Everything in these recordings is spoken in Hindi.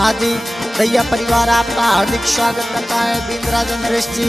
जी दैया परिवार, आपका हार्दिक स्वागत करता है बिंद्राज नरेश जी।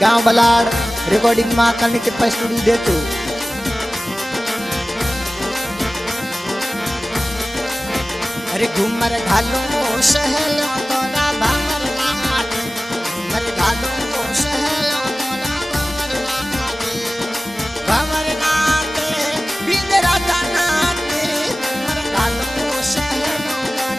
गाँव बलाड़ रिकॉर्डिंग माँ करने के पास स्टूडियो देखो अरे घूमर घालो सहलो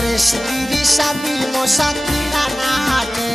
अरे नरेश गिरी शादी मोसा कीड़ा नाचे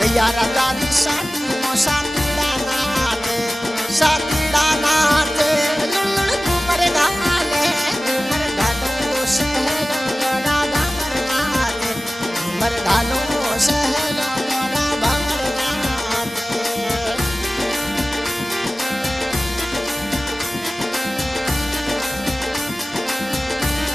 भैया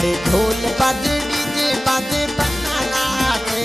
ढोल बज डीजे बाजे पन्ना नाचे।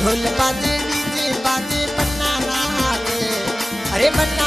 ढोल बज डीजे बाजे पन्ना नाचे। अरे पन्ना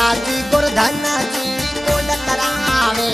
अरे पिताजी गुरधनाजी कोड करावे.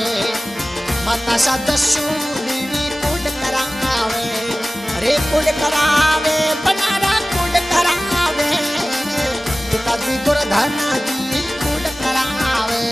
माता सदस्यू बीवी कोड करावे. अरे कोड करावे, बनारा कोड करावे. पिताजी गुरधनाजी कोड करावे.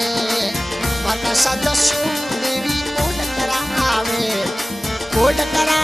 माता सदस्यू देवी कोड करावे. कोड करावे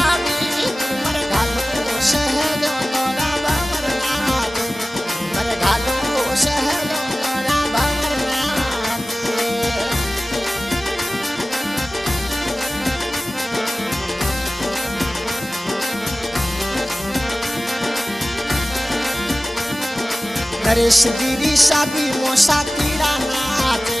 नरेश गिरी शादी मोसा कीड़ा नाचे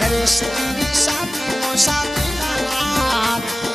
नरेश गिरी शादी मोसा कीड़ा नाचे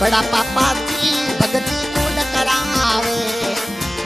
बड़ा पापा जी भगती कोड करावे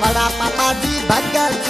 बड़ा पापा जी भगती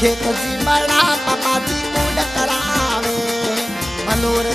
खेत जी बड़ा पापा जी कोड करावे मनोर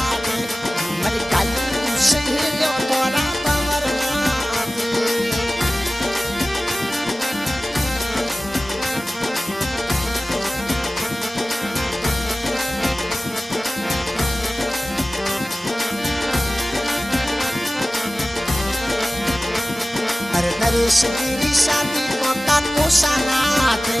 नरेश गिरी शादी मोटा कोसाना थे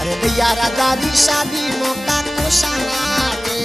अरे भैया राजारी शादी मोटा कोसाना थे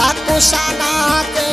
का कोसाना थे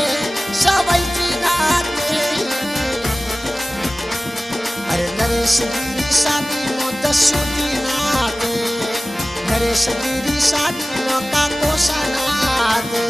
सबई नाते अरे नरेश गिरी शादी मो दसो नाते नरेश गिरी शादी मो का कोसानाते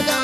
का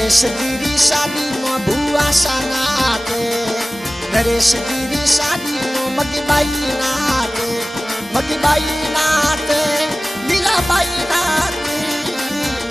नरेश गिरी शादी में भुआ सनाते नरेश गिरी शादी में मगी बाई नाते मगी बाई नाते लीला बाई नाते।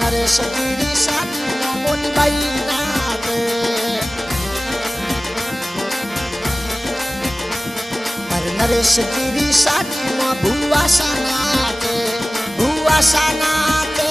नरेश गिरी शादी में मोनी बाई नाते। अरे नरेश गिरी शादी में भुआ सनाते भुआ सनाते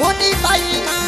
मोनी बाई नाते। मन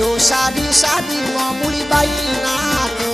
हीरो शादी शादी में मुड़ी बाई नाते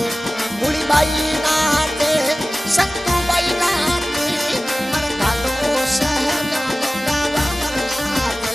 मुड़ी बाई नाते सत्तू बाई नाते कालो सहल तोरा बाबर नाते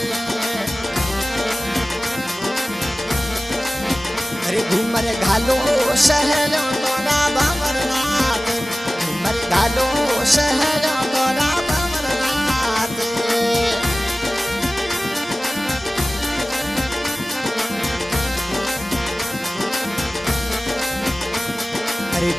अरे घूमर घालो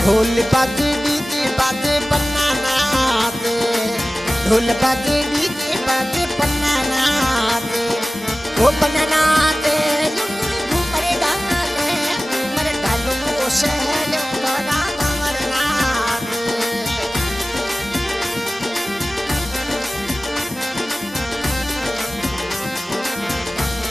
ढोल बाजे डीजे बाजे पन्ना नाते ढोल बाजे डीजे बाजे पन्ना नाते ओ पन्ना नाते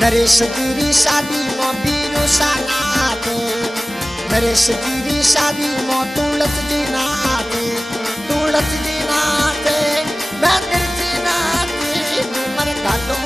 नरेश गिरी शादी में बीरू सनाते नरेश गिरी शादी में तुलत जी नाते तुलत जी नाते मंदिर जी नाते मर डालो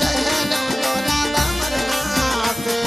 सहलो तोरा बामर नाते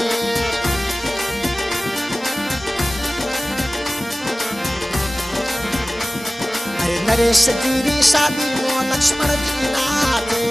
अरे नरेश गिरी शादी में लक्ष्मण जी नाते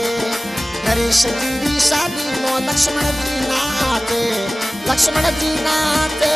नरेश गिरी शादी में लक्ष्मण जी नाते लक्ष्मण जी नाते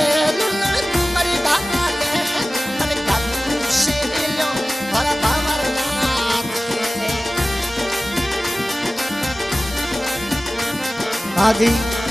जी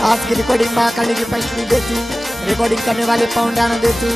आज की रिकॉर्डिंग माँ करने की पंचमी देतू रिकॉर्डिंग करने वाले पवन राणा देतू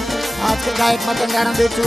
आज के गायक मदन राणा देतू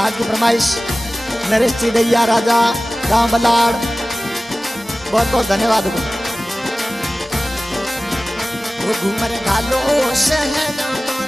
आज की फरमाइश, नरेश जी दैया राजा, राम बलाड़। बहुत बहुत धन्यवाद घालो सहलो